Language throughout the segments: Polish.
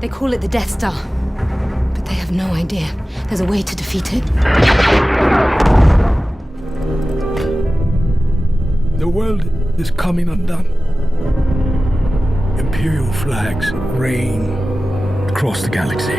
They call it the Death Star. But they have no idea there's a way to defeat it. The world is coming undone. Imperial flags reign across the galaxy.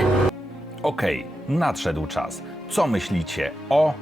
Okej, nadszedł czas. Co myślicie o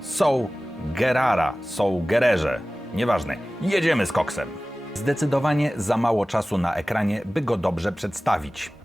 Soul Gerara, Soul Gererze? Nieważne, jedziemy z koksem. Zdecydowanie za mało czasu na ekranie, by go dobrze przedstawić.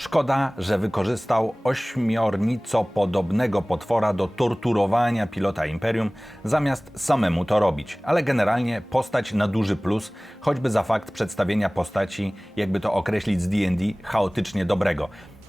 Szkoda, że wykorzystał ośmiornico podobnego potwora do torturowania pilota Imperium, zamiast samemu to robić. Ale generalnie postać na duży plus, choćby za fakt przedstawienia postaci, jakby to określić z D&D, chaotycznie dobrego.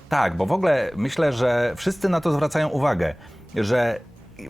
Tak, bo w ogóle myślę, że wszyscy na to zwracają uwagę, że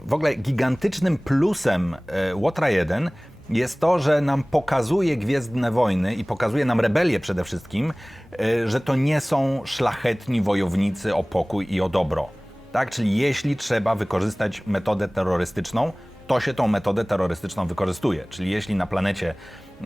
w ogóle gigantycznym plusem e, Łotra 1 jest to, że nam pokazuje Gwiezdne Wojny i pokazuje nam rebelię przede wszystkim, e, że to nie są szlachetni wojownicy o pokój i o dobro. Tak? Czyli jeśli trzeba wykorzystać metodę terrorystyczną, to się tą metodę terrorystyczną wykorzystuje. Czyli jeśli na planecie e,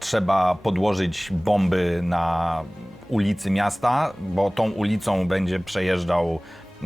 trzeba podłożyć bomby na ulicy miasta, bo tą ulicą będzie przejeżdżał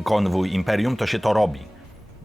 konwój Imperium, to się to robi.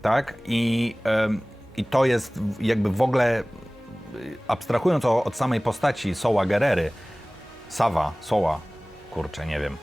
Tak? I, em, i to jest jakby w ogóle, abstrahując od samej postaci Soła Gerery, Sawa, Soła, kurczę, nie wiem,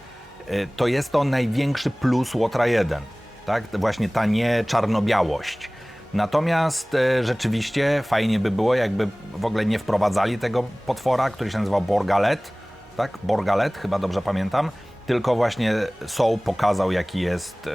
y, to jest to największy plus Łotra 1. Tak? Właśnie ta nie czarno-białość. Natomiast e, rzeczywiście fajnie by było, jakby w ogóle nie wprowadzali tego potwora, który się nazywał Borgalet, tak? Borgalet, chyba dobrze pamiętam. Tylko właśnie Soul pokazał, jaki jest e,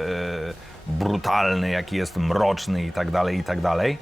brutalny, jaki jest mroczny i tak dalej, i tak dalej.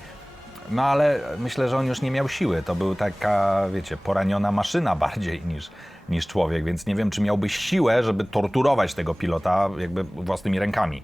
No ale myślę, że on już nie miał siły. To był taka, wiecie, poraniona maszyna bardziej niż, niż człowiek, więc nie wiem, czy miałby siłę, żeby torturować tego pilota jakby własnymi rękami.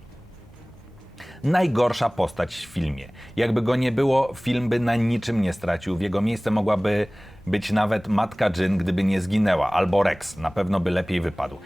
Najgorsza postać w filmie. Jakby go nie było, film by na niczym nie stracił. W jego miejsce mogłaby być nawet matka Jyn, gdyby nie zginęła, albo Rex. Na pewno by lepiej wypadł.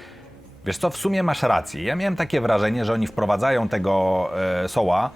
Wiesz co, w sumie masz rację. Ja miałem takie wrażenie, że oni wprowadzają tego e, Soła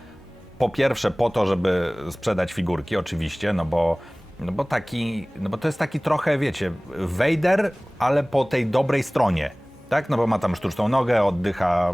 po pierwsze po to, żeby sprzedać figurki, oczywiście, no bo, no bo taki, no bo to jest taki trochę, wiecie, Vader, ale po tej dobrej stronie. Tak, no bo ma tam sztuczną nogę, oddycha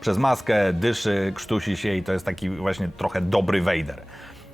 przez maskę, dyszy, krztusi się i to jest taki właśnie trochę dobry Vader.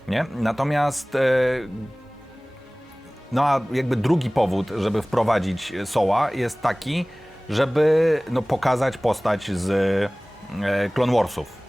Nie? Natomiast e, no a jakby drugi powód, żeby wprowadzić Soła jest taki, żeby no, pokazać postać z e, Clone Warsów,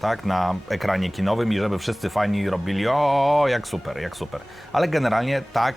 tak, na ekranie kinowym i żeby wszyscy fani robili o, jak super, jak super. Ale generalnie tak,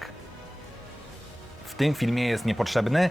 w tym filmie jest niepotrzebny,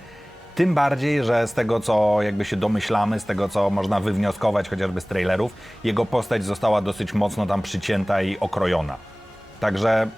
tym bardziej, że z tego co jakby się domyślamy, z tego co można wywnioskować chociażby z trailerów, jego postać została dosyć mocno tam przycięta i okrojona. Także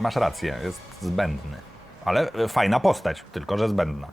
masz rację, jest zbędny. Ale fajna postać, tylko że zbędna.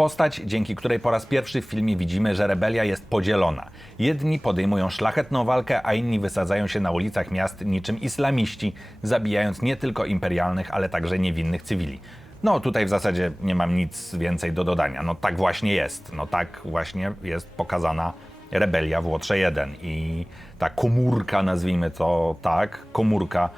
Postać, dzięki której po raz pierwszy w filmie widzimy, że rebelia jest podzielona. Jedni podejmują szlachetną walkę, a inni wysadzają się na ulicach miast niczym islamiści, zabijając nie tylko imperialnych, ale także niewinnych cywili. No tutaj w zasadzie nie mam nic więcej do dodania. No tak właśnie jest. No tak właśnie jest pokazana rebelia w Łotrze 1 i ta komórka, nazwijmy to tak, komórka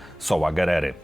Soła Gerery.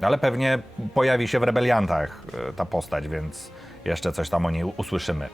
Ale pewnie pojawi się w rebeliantach e, ta postać, więc jeszcze coś tam o niej usłyszymy.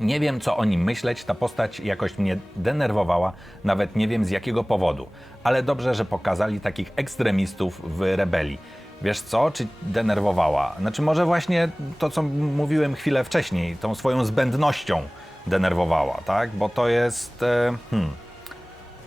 Nie wiem, co o nim myśleć, ta postać jakoś mnie denerwowała, nawet nie wiem z jakiego powodu. Ale dobrze, że pokazali takich ekstremistów w rebelii. Wiesz co, czy denerwowała? Znaczy, może właśnie to, co mówiłem chwilę wcześniej, tą swoją zbędnością denerwowała, tak? Bo to jest. E, hmm,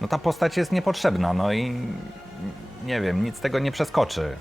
no ta postać jest niepotrzebna, no i nie wiem, nic tego nie przeskoczy.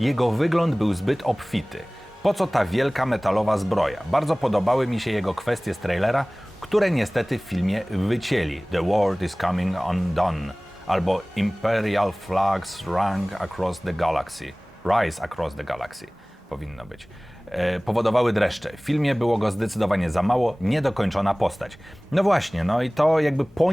Jego wygląd był zbyt obfity. Po co ta wielka metalowa zbroja? Bardzo podobały mi się jego kwestie z trailera, które niestety w filmie wycięli. The world is coming undone. Albo Imperial flags rank across the galaxy. Rise across the galaxy powinno być. E, powodowały dreszcze. W filmie było go zdecydowanie za mało, niedokończona postać. No właśnie, no i to jakby po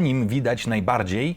nim widać najbardziej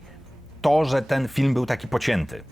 to, że ten film był taki pocięty.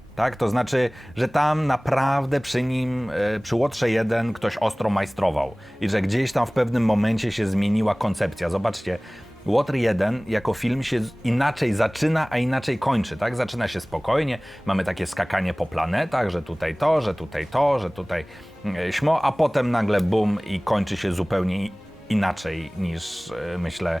Tak? To znaczy, że tam naprawdę przy nim, e, przy Łotrze 1 ktoś ostro majstrował i że gdzieś tam w pewnym momencie się zmieniła koncepcja. Zobaczcie, Water 1 jako film się inaczej zaczyna, a inaczej kończy, tak? Zaczyna się spokojnie, mamy takie skakanie po planetach, że tutaj to, że tutaj to, że tutaj e, śmo, a potem nagle bum i kończy się zupełnie inaczej niż e, myślę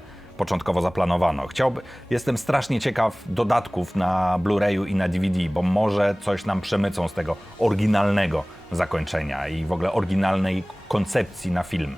początkowo zaplanowano. Chciałby, jestem strasznie ciekaw dodatków na Blu-rayu i na DVD, bo może coś nam przemycą z tego oryginalnego zakończenia i w ogóle oryginalnej koncepcji na film.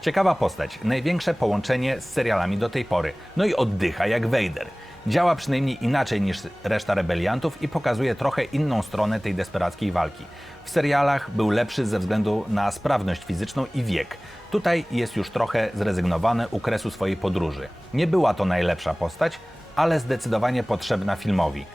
Ciekawa postać, największe połączenie z serialami do tej pory. No i oddycha jak Vader. Działa przynajmniej inaczej niż reszta rebeliantów i pokazuje trochę inną stronę tej desperackiej walki. W serialach był lepszy ze względu na sprawność fizyczną i wiek. Tutaj jest już trochę zrezygnowany u kresu swojej podróży. Nie była to najlepsza postać, ale zdecydowanie potrzebna filmowi.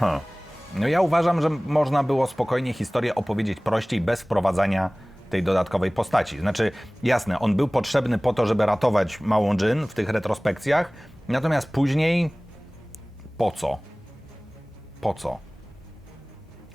Hm. No ja uważam, że można było spokojnie historię opowiedzieć prościej, bez wprowadzania tej dodatkowej postaci. Znaczy, jasne, on był potrzebny po to, żeby ratować małą Jin w tych retrospekcjach, natomiast później po co? Po co?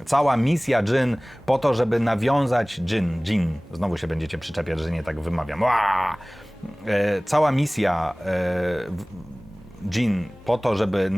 Cała misja Jin po to, żeby nawiązać Jin, Jin, znowu się będziecie przyczepiać, że nie tak wymawiam. E, cała misja e, Jin po to, żeby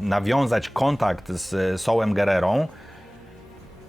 e, nawiązać kontakt z Sołem Gererą,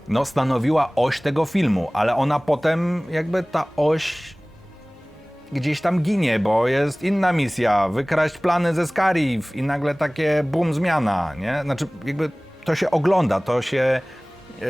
no stanowiła oś tego filmu, ale ona potem jakby ta oś gdzieś tam ginie, bo jest inna misja, wykraść plany ze Scarif i nagle takie bum zmiana, nie? Znaczy jakby to się ogląda, to się yy,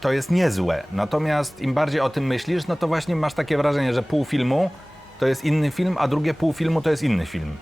to jest niezłe. Natomiast im bardziej o tym myślisz, no to właśnie masz takie wrażenie, że pół filmu to jest inny film, a drugie pół filmu to jest inny film.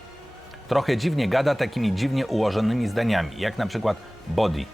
Trochę dziwnie gada takimi dziwnie ułożonymi zdaniami, jak na przykład body,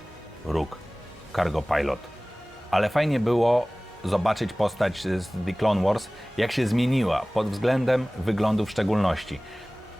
róg, cargo pilot. Ale fajnie było zobaczyć postać z The Clone Wars, jak się zmieniła pod względem wyglądu w szczególności.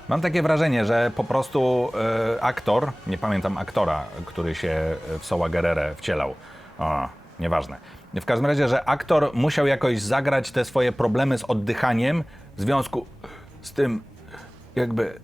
Mam takie wrażenie, że po prostu e, aktor, nie pamiętam aktora, który się w Soła Gerere wcielał, o, nieważne. W każdym razie, że aktor musiał jakoś zagrać te swoje problemy z oddychaniem w związku z tym, jakby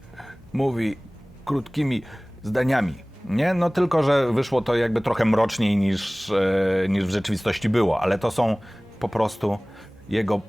mówi krótkimi zdaniami. Nie? No tylko, że wyszło to jakby trochę mroczniej niż, e, niż w rzeczywistości było, ale to są po prostu jego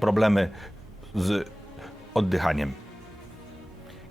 problemy z oddychaniem.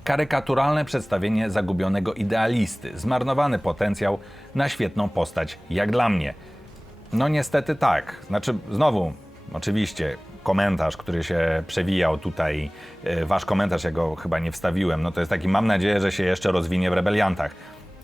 Karykaturalne przedstawienie zagubionego idealisty, zmarnowany potencjał na świetną postać, jak dla mnie. No niestety tak. Znaczy, znowu, oczywiście, komentarz, który się przewijał tutaj, e, wasz komentarz, ja go chyba nie wstawiłem, no to jest taki, mam nadzieję, że się jeszcze rozwinie w Rebeliantach.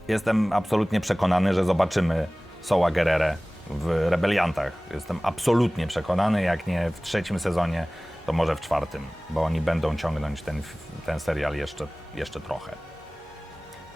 Jestem absolutnie przekonany, że zobaczymy Soła Gerere w Rebeliantach. Jestem absolutnie przekonany, jak nie w trzecim sezonie, to może w czwartym, bo oni będą ciągnąć ten, ten serial jeszcze, jeszcze trochę.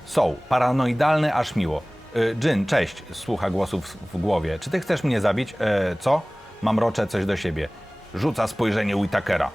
Są, paranoidalny aż miło. Y, Jin, cześć, słucha głosów w głowie. Czy ty chcesz mnie zabić? E, co? Mam rocze coś do siebie. Rzuca spojrzenie Whitakera.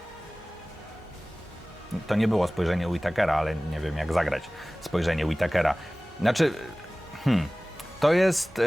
To nie było spojrzenie Whitakera, ale nie wiem jak zagrać spojrzenie Whitakera. Znaczy, hmm, to jest, y,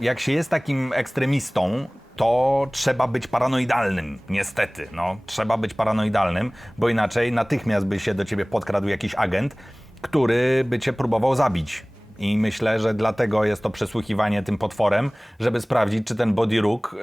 jak się jest takim ekstremistą, to trzeba być paranoidalnym, niestety. No, trzeba być paranoidalnym, bo inaczej natychmiast by się do ciebie podkradł jakiś agent, który by cię próbował zabić. I myślę, że dlatego jest to przesłuchiwanie tym potworem, żeby sprawdzić, czy ten Body Rook y,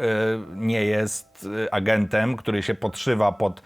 nie jest y, agentem, który się podszywa pod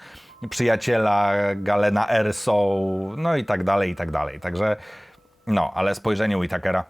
przyjaciela Galena Erso, no i tak dalej, i tak dalej. Także, no, ale spojrzenie Whitakera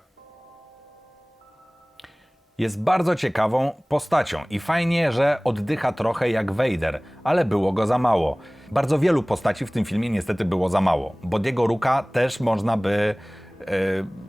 jest bardzo ciekawą postacią i fajnie, że oddycha trochę jak Vader, ale było go za mało. Bardzo wielu postaci w tym filmie niestety było za mało. Bodiego Ruka też można by, e,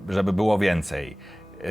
żeby było więcej. E,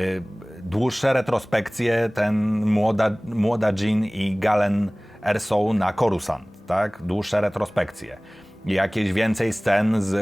Dłuższe retrospekcje, ten młoda, młoda Jean i Galen Erso na Coruscant, tak? Dłuższe retrospekcje. Jakieś więcej scen z,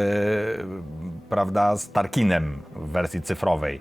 prawda, z Tarkinem w wersji cyfrowej.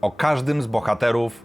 O każdym z bohaterów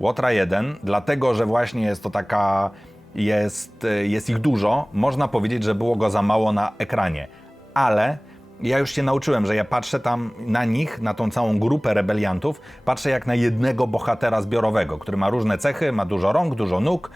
Łotra 1, dlatego że właśnie jest to taka, jest, jest ich dużo, można powiedzieć, że było go za mało na ekranie. Ale ja już się nauczyłem, że ja patrzę tam na nich, na tą całą grupę rebeliantów, patrzę jak na jednego bohatera zbiorowego, który ma różne cechy, ma dużo rąk, dużo nóg,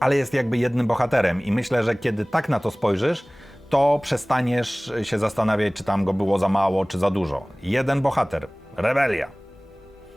ale jest jakby jednym bohaterem. I myślę, że kiedy tak na to spojrzysz, to przestaniesz się zastanawiać, czy tam go było za mało, czy za dużo. Jeden bohater, rebelia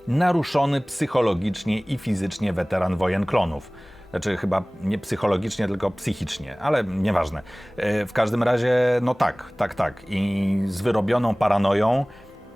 naruszony psychologicznie i fizycznie weteran wojen klonów. Znaczy chyba nie psychologicznie, tylko psychicznie, ale nieważne. E, W każdym razie, no tak, tak, tak. I z wyrobioną paranoją,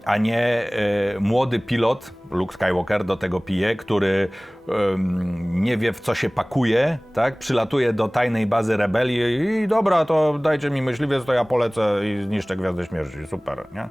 a nie e, młody pilot, Luke Skywalker do tego pije, który em, nie wie w co się pakuje, tak? Przylatuje do tajnej bazy rebelii i dobra, to dajcie mi myśliwiec, to ja polecę i zniszczę Gwiazdę Śmierci. Super, nie?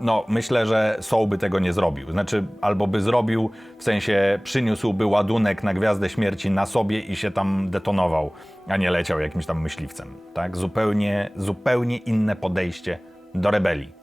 No, myślę, że Soul by tego nie zrobił. Znaczy, albo by zrobił, w sensie przyniósłby ładunek na Gwiazdę Śmierci na sobie i się tam detonował, a nie leciał jakimś tam myśliwcem, tak? Zupełnie, zupełnie inne podejście do rebelii.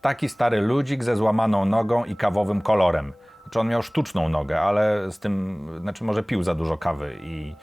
Taki stary ludzik ze złamaną nogą i kawowym kolorem. Znaczy on miał sztuczną nogę, ale z tym, znaczy może pił za dużo kawy i,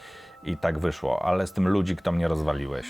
i tak wyszło, ale z tym ludzik to mnie rozwaliłeś.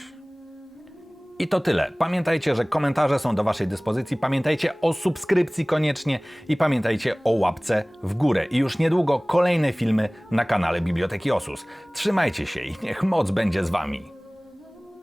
I to tyle. Pamiętajcie, że komentarze są do Waszej dyspozycji. Pamiętajcie o subskrypcji koniecznie i pamiętajcie o łapce w górę. I już niedługo kolejne filmy na kanale Biblioteki Osus. Trzymajcie się i niech moc będzie z Wami.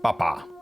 Pa pa!